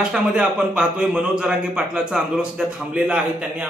महाराष्ट्रामध्ये आपण पाहतोय मनोज जरांगे पाटलाचं आंदोलन सध्या थांबलेलं आहे. त्यांनी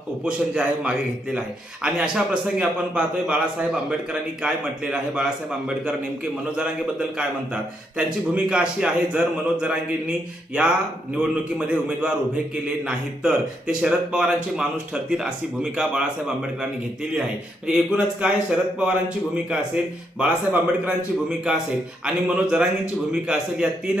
उपोषण जे आहे मागे घेतलेलं आहे. आणि अशा प्रसंगी आपण पाहतोय बाळासाहेब आंबेडकरांनी काय म्हटलेलं आहे? बाळासाहेब आंबेडकर नेमके मनोज जरांगेबद्दल काय म्हणतात? त्यांची भूमिका अशी आहे जर मनोज जरांगेंनी या निवडणुकीमध्ये उमेदवार उभे केले नाही तर ते शरद पवारांचे माणूस ठरतील अशी भूमिका बाळासाहेब आंबेडकरांनी घेतलेली आहे. म्हणजे एकूणच काय? शरद पवारांची भूमिका असेल बाळासाहेब आंबेडकरांची भूमिका असेल आणि मनोज जरांगेंची भूमिका असेल या तीन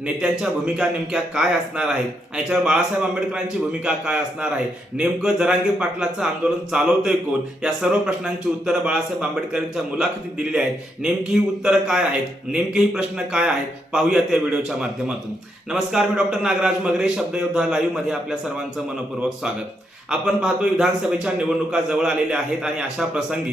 नेत्यांच्या भूमिका नेमक्या काय असणार आहे? याच्यावर बाळासाहेब आंबेडकरांची भूमिका काय असणार आहे? नेमकं जरांगे पाटलाचं आंदोलन चालवतोय कोण? या सर्व प्रश्नांची उत्तरं बाळासाहेब आंबेडकरांच्या मुलाखतीत दिलेली आहेत. नेमकी ही उत्तरं काय आहेत? नेमके ही प्रश्न काय आहेत? पाहूया त्या व्हिडिओच्या माध्यमातून. नमस्कार मी डॉक्टर नागराज मगरे शब्दयोद्धा लाईव्हमध्ये आपल्या सर्वांचं मनपूर्वक स्वागत. आपण पाहतोय विधानसभेच्या निवडणुका जवळ आलेल्या आहेत आणि अशा प्रसंगी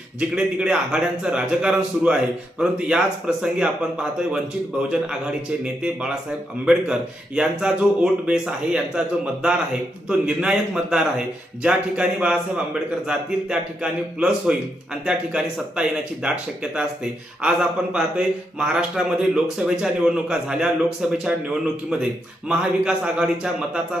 जिकडे तिकडे आघाड्यांचं राजकारण सुरू आहे. परंतु याच प्रसंगी आपण पाहतोय वंचित बहुजन आघाडीचे नेते बाळासाहेब आंबेडकर यांचा जो वोट बेस आहे यांचा जो मतदार आहे तो निर्णायक मतदार आहे. ज्या ठिकाणी बाळासाहेब आंबेडकर जातील त्या ठिकाणी प्लस होईल आणि त्या ठिकाणी सत्ता येण्याची दाट शक्यता असते. आज आपण पाहतोय महाराष्ट्रामध्ये लोकसभेच्या निवडणुका झाल्या. लोकसभेच्या निवडणुकीमध्ये महाविकास आघाडीच्या मताचा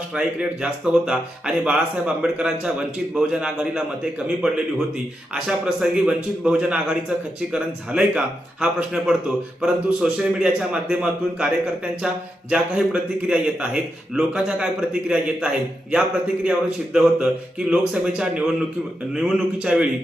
स्ट्राईक रेट जास्त होता आणि बाळासाहेब आंबेडकरांच्या वंचित बहुजन आघाडीला मते कमी पडलेली होती. अशा प्रसंगी वंचित बहुजन आघाडीचं खच्चीकरण झालंय का? हा प्रश्न पडतो. परंतु सोशल मीडियाच्या माध्यमातून कार्यकर्त्यांच्या ज्या काही प्रतिक्रिया येत आहेत लोकांच्या काय प्रतिक्रिया येत आहेत या प्रतिक्रियावरून सिद्ध होतं की लोकसभेच्या निवडणुकी निवडणुकीच्या वेळी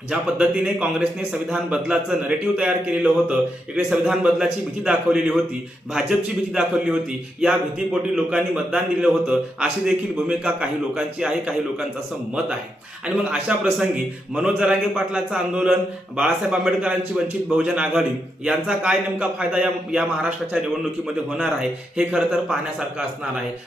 ज्या पद्धतीने काँग्रेसने संविधान बदलाचं नरेटिव्ह तयार केलेलं होतं इकडे संविधान बदलाची भीती दाखवलेली होती भाजपची भीती दाखवली होती या भीतीपोटी लोकांनी मतदान दिलं होतं अशी देखील भूमिका काही लोकांची आहे काही लोकांचं असं मत आहे. आणि मग अशा प्रसंगी मनोज जरांगे पाटलाचं आंदोलन बाळासाहेब आंबेडकरांची वंचित बहुजन आघाडी यांचा काय नेमका फायदा या या महाराष्ट्राच्या निवडणुकीमध्ये होणार आहे हे खरं तर पाहण्यासारखं असणार आहे.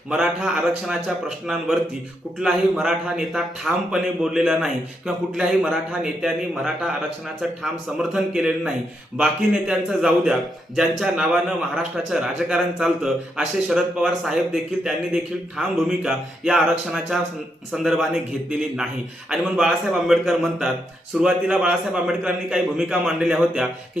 मराठा आरक्षणाच्या प्रश्नांवरती कुठलाही मराठा नेता ठामपणे बोललेला नाही किंवा कुठल्याही मराठा नेत्यांनी मराठा आरक्षणाचं ठाम समर्थन केलेलं नाही. बाकी नेत्यांचं जाऊ द्या. ज्यांच्या नावानं महाराष्ट्राचं राजकारण चालतं असे शरद पवार साहेब देखील त्यांनी देखील ठाम भूमिका या आरक्षणाच्या संदर्भाने घेतलेली नाही. आणि म्हणून बाळासाहेब आंबेडकर म्हणतात सुरुवातीला बाळासाहेब आंबेडकरांनी काही भूमिका मांडलेल्या होत्या की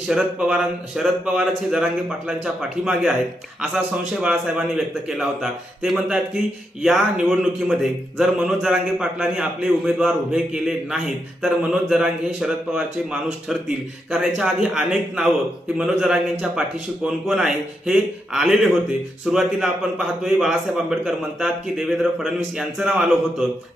शरद पवारां शरद पवारच हे जरांगे पाटलांच्या पाठीमागे आहेत असा संशय बाळासाहेबांनी व्यक्त केला होता. ते म्हणतात की या निवडणुकीमध्ये जर मनोज जरांगे पाटलांनी आपले उमेदवार उभे केले नाहीत तर मनोज जरांगे हे शरद पवारचे माणूस ठरतील. कारण याच्या आधी अनेक नावं ही मनोज जरांगेंच्या पाठीशी कोण कोण आहे हे आलेले होते. सुरुवातीला आपण पाहतोय बाळासाहेब आंबेडकर म्हणतात की देवेंद्र फडणवीस यांचं नाव आलं होतं.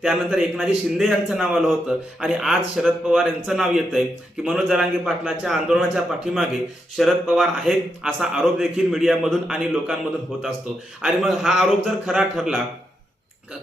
त्यानंतर एकनाथजी शिंदे यांचं नाव आलं होतं. आणि आज शरद पवार यांचं नाव येत आहे की मनोज जरांगे पाटलाच्या आंदोलनाच्या पाठीमागे शरद पवार आहेत असा आरोप देखील मीडियामधून आणि लोकांमधून होत असतो. आणि मग हा आरोप जर खरा ठरला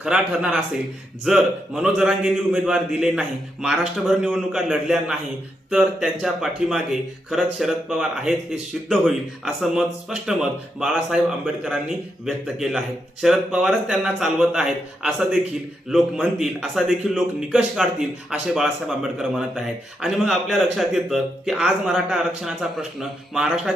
खरा ठरणार असेल. जर मनोज जरांगेंनी उमेदवार दिले नाही महाराष्ट्रभर निवडणुका लढल्या नाही तर त्यांच्या पाठीमागे खरंच शरद पवार आहेत हे सिद्ध होईल असं मत स्पष्ट मत बाळासाहेब आंबेडकरांनी व्यक्त केलं आहे. शरद पवारच त्यांना चालवत आहेत असं देखील लोक म्हणतील असा देखील लोक निकष काढतील असे बाळासाहेब आंबेडकर म्हणत आहेत. आणि मग आपल्या लक्षात येतं की आज मराठा आरक्षणाचा प्रश्न महाराष्ट्रात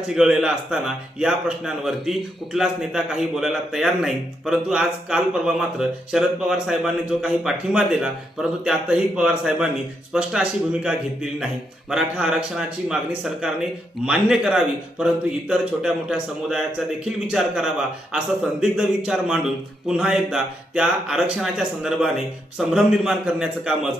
चिघळलेला असताना या प्रश्नांवरती कुठलाच नेता काही बोलायला तयार नाही. परंतु आज काल परवा मात्र शरद पवार साहेबांनी जो काही पाठिंबा दिला परंतु त्यातही पवार साहेबांनी स्पष्ट अशी भूमिका घेतलेली नाही. मराठा आरक्षणाची मागणी सरकारने मान्य करावी परंतु इतर छोट्या मोठ्या समुदायाचा देखील विचार करावा असा संदिग्ध विचार मांडून पुन्हा एकदा त्या आरक्षणाच्या संदर्भाने संभ्रम निर्माण करण्याचं कामच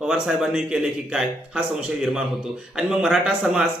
पवार साहेबांनी केले की काय हा संशय निर्माण होतो. आणि मग मराठा समाज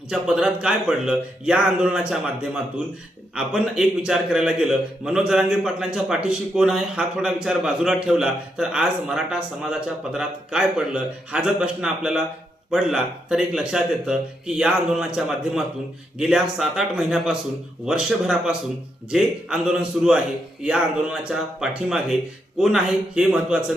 च्या पदरात काय पडलं या आंदोलनाच्या माध्यमातून आपण एक विचार करायला गेलं मनोज जरांगे पाटलांच्या पाठीशी कोण आहे हा थोडा विचार बाजूला ठेवला तर आज मराठा समाजाच्या पदरात काय पडलं हा जर प्रश्न आपल्याला पडला तर एक लक्षात येतं की या आंदोलनाच्या माध्यमातून गेल्या सात आठ महिन्यापासून वर्षभरापासून जे आंदोलन सुरू आहे या आंदोलनाच्या पाठीमागे कोण आहे हे महत्वाचं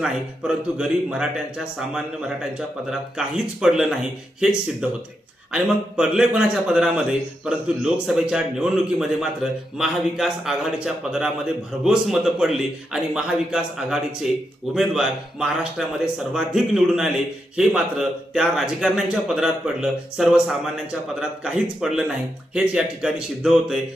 नाही परंतु गरीब मराठ्यांच्या सामान्य मराठ्यांच्या पदरात काहीच पडलं नाही हेच सिद्ध होते आणि मग पडले कोणाच्या पदरामध्ये? परंतु लोकसभेच्या निवडणुकीमध्ये मात्र महाविकास आघाडीच्या पदरामध्ये भरघोस मतं पडली आणि महाविकास आघाडीचे उमेदवार महाराष्ट्रामध्ये सर्वाधिक निवडून आले. हे मात्र त्या राजकारण्यांच्या पदरात पडलं. सर्वसामान्यांच्या पदरात काहीच पडलं नाही. हेच या ठिकाणी सिद्ध होतंय.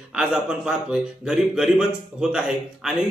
आज आपण पाहतोय गरीब गरीबच होत आहे आणि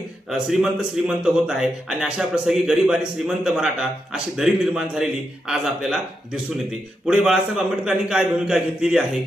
श्रीमंत श्रीमंत होत आहे आणि अशा प्रसंगी गरीब आणि श्रीमंत मराठा अशी दरी निर्माण झालेली आज आपल्याला दिसून येते. पुढे बाळासाहेब आंबेडकरांनी काय भूमिका घेतलेली आहे.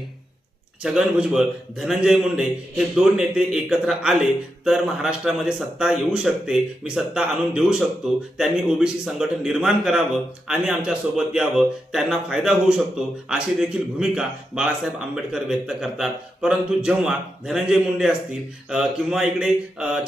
छगन भुजबळ धनंजय मुंडे हे दोन नेते एकत्र आले. तर महाराष्ट्रामध्ये सत्ता येऊ शकते मी सत्ता आणून देऊ शकतो त्यांनी ओबीसी संघटन निर्माण करावं आणि आमच्यासोबत यावं त्यांना फायदा होऊ शकतो अशी देखील भूमिका बाळासाहेब आंबेडकर व्यक्त करतात. परंतु जेव्हा धनंजय मुंडे असतील किंवा इकडे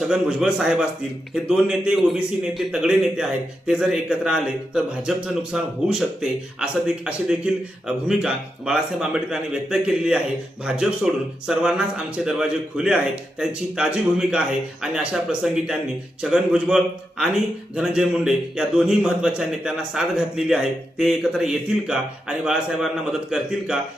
छगन भुजबळ साहेब असतील हे दोन नेते ओबीसी नेते तगडे नेते आहेत ते जर एकत्र आले तर भाजपचं नुकसान होऊ शकते असं देखील अशी देखील भूमिका बाळासाहेब आंबेडकरांनी व्यक्त केलेली आहे. भाजप सोडून सर्वांनाच आमचे दरवाजे खुले आहेत त्यांची ताजी भूमिका आहे आणि अशा प्रसंगी त्यांनी छगन भुजबळ आणि धनंजय मुंडे या दोन्ही महत्त्वाच्या नेत्यांना साथ घातलेली आहे. ते एकत्र येतील का आणि बाळासाहेबांना मदत करतील का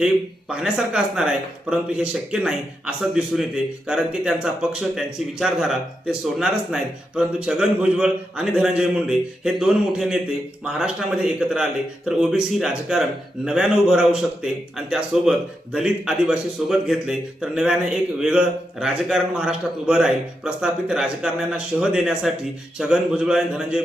हे पाहण्यासारखं असणार आहे परंतु हे शक्य नाही असं दिसून येते कारण की त्यांचा पक्ष त्यांची विचारधारा ते सोडणारच नाहीत. परंतु छगन भुजबळ आणि धनंजय मुंडे हे दोन मोठे नेते महाराष्ट्रामध्ये एकत्र आले तर ओबीसी राजकारण नव्यानं उभं राहू शकते आणि त्यासोबत दलित आदिवासी सोबत घेतले तर नव्याने एक वेगळं राजकारण महाराष्ट्रात उभं राहील. प्रस्थापित राजकारण्यांना शह देण्यासाठी छगन भुजबळ आणि धनंजय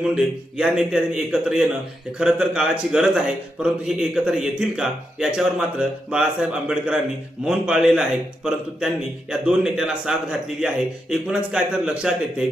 मुंडे या नेत्यांनी एकत्र येणं हे खरं तर काळाची गरज आहे परंतु हे एकत्र येतील का? याच्यावर मात्र बाळासाहेब आंबेडकरांनी मौन पाळलेलं आहे परंतु त्यांनी या दोन नेत्याला साथ घातलेली आहे. एकूणच काय तर लक्षात येते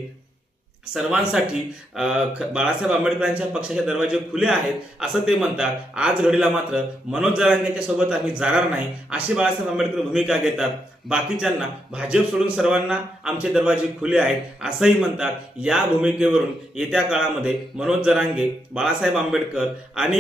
सर्वांसाठी अं, बाळासाहेब आंबेडकरांच्या पक्षाचे दरवाजे खुले आहेत असं ते म्हणतात. आज घडीला मात्र मनोज जरांगेच्या सोबत आम्ही जाणार नाही अशी बाळासाहेब आंबेडकर भूमिका घेतात. बाकीच्यांना भाजप सोडून सर्वांना आमचे दरवाजे खुले आहेत असंही म्हणतात. या भूमिकेवरून येत्या काळामध्ये मनोज जरांगे बाळासाहेब आंबेडकर आणि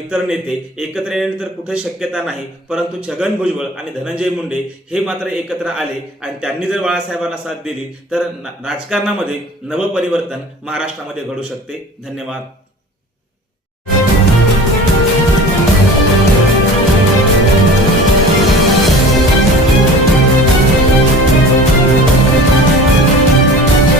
इतर नेते एकत्र येणे तर कुठे शक्यता नाही परंतु छगन भुजबळ आणि धनंजय मुंडे हे मात्र एकत्र आले आणि त्यांनी जर बाळासाहेबांना साथ दिली तर राजकारणामध्ये नवपरिवर्तन महाराष्ट्रामध्ये घडू शकते. धन्यवाद.